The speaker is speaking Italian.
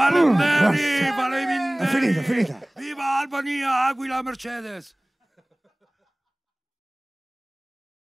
Vale Mary, vale Minderi. È finita, è finita. Viva Albania, Aquila, Mercedes.